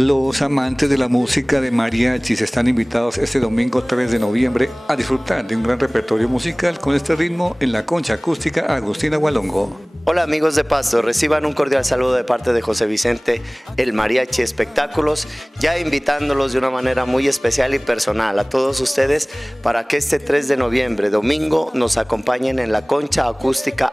Los amantes de la música de mariachis están invitados este domingo 3 de noviembre a disfrutar de un gran repertorio musical con este ritmo en la concha acústica Agustina Gualongo. Hola amigos de Pasto, reciban un cordial saludo de parte de José Vicente, el Mariachi Espectáculos, ya invitándolos de una manera muy especial y personal a todos ustedes para que este 3 de noviembre, domingo, nos acompañen en la concha acústica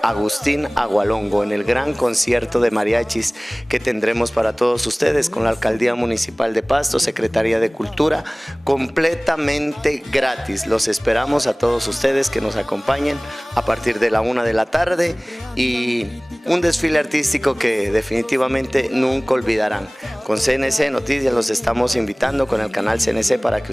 Agustín Agualongo, en el gran concierto de mariachis que tendremos para todos ustedes con la Alcaldía Municipal de Pasto, Secretaría de Cultura, completamente gratis. Los esperamos a todos ustedes que nos acompañen a partir de la una de la tarde y un desfile artístico que definitivamente nunca olvidarán. Con CNC Noticias los estamos invitando con el canal CNC para que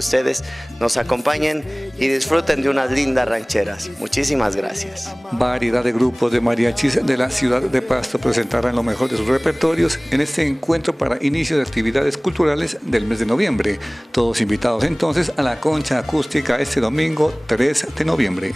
ustedes nos acompañen y disfruten de unas lindas rancheras. Muchísimas gracias. Variedad de grupos de mariachis de la ciudad de Pasto presentarán lo mejor de sus repertorios en este encuentro para inicio de actividades culturales del mes de noviembre. Todos invitados entonces a la concha acústica este domingo 3 de noviembre.